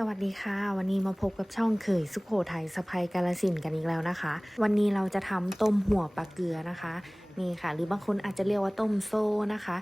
สวัสดีค่ะ วันนี้มาพบกับช่องเคยสุขโขทัยสะพายกาลสินกันอีกแล้วนะคะ วันนี้เราจะทำต้มหัวปลาเกลือนะคะ นี่ค่ะ หรือบางคนอาจจะเรียกว่าต้มโซ่นะคะ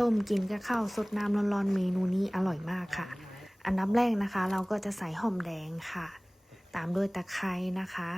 ต้มกินกับข้าวสดน้ำร้อนๆเมนูนี้อร่อยมากค่ะ อันดับแรกนะคะ เราก็จะใส่หอมแดงค่ะ ตามด้วยตะไคร้นะคะ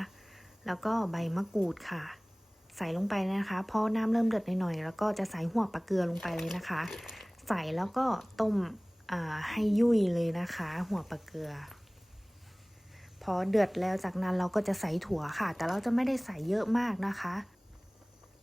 แล้วก็ใบมะกรูดค่ะ ใส่ลงไปนะคะพอน้ำเริ่มเดือดหน่อยๆแล้วก็จะใส่หัวปลาเกลือลงไปเลยนะคะ ใส่แล้วก็ต้ม ให้ยุ่ยเลยนะคะ หัวปลาเกลือ พอเดือดแล้วจากนั้นเราก็จะใส่ถั่วค่ะ แต่เราจะไม่ได้ใส่เยอะมากนะคะ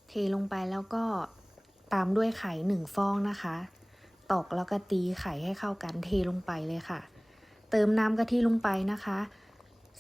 เทลงไปแล้วก็ตามด้วยไข่หนึ่งฟองนะคะ ตอกแล้วก็ตีไข่ให้เข้ากันเทลงไปเลยค่ะ เติมน้ำกะทิลงไปนะคะ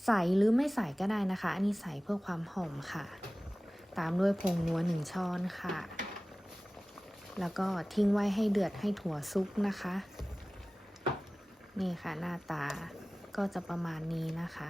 ใส่หรือไม่ใส่ก็ได้นะคะ อันนี้ใส่เพื่อความหอมค่ะ ตามด้วยผงนัวหนึ่งช้อนค่ะ แล้วก็ทิ้งไว้ให้เดือดให้ถั่วซุกนะคะ นี่ค่ะหน้าตาก็จะประมาณนี้นะคะ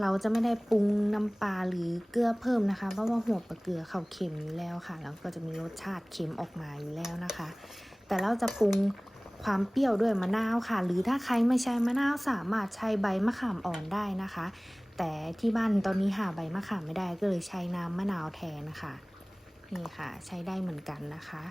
เราจะไม่ได้ปรุงน้ำปลาหรือเกลือเพิ่มนะคะ เพราะว่าหัวปลาเกลือเขาเค็มอยู่แล้วค่ะ แล้วก็จะมีรสชาติเค็มออกมาอยู่แล้วนะคะ แต่เราจะปรุงความเปรี้ยวด้วยมะนาวค่ะ หรือถ้าใครไม่ใช้มะนาวสามารถใช้ใบมะขามอ่อนได้นะคะ แต่ที่บ้านตอนนี้หาใบมะขามไม่ได้ก็เลยใช้น้ำมะนาวแทนค่ะ นี่ค่ะ ใช้ได้เหมือนกันนะคะ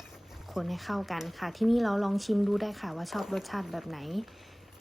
คนให้เข้ากันค่ะ ที่นี่เราลองชิมดูได้ค่ะว่าชอบรสชาติแบบไหน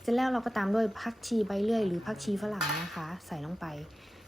เสร็จแล้วเราก็ตามด้วยผักชีใบเลื่อยหรือผักชีฝรั่งนะคะ ใส่ลงไป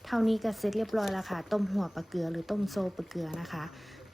เท่านี้ก็เสร็จเรียบร้อยแล้วค่ะ ต้มหัวปลาเกลือหรือต้มโซปลาเกลือนะคะ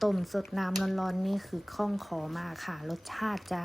ต้มสดน้ำร้อนๆนี่คือคล่องคอมากค่ะ รสชาติจะ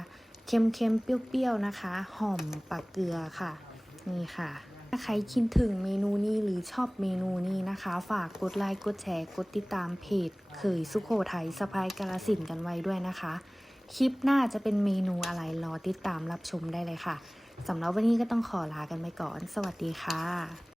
เค็มๆเปรี้ยวๆนะคะ หอมปลาเกลือค่ะ นี่ค่ะ ถ้าใครคิดถึงเมนูนี้หรือชอบเมนูนี้นะคะ ฝากกดไลค์กดแชร์กดติดตามเพจเคยสุขโขทัยสะพายกาลสินกันไว้ด้วยนะคะ คลิปหน้าจะเป็นเมนูอะไรรอติดตามรับชมได้เลยค่ะสำหรับวันนี้ก็ต้องขอลากันไปก่อน สวัสดีค่ะ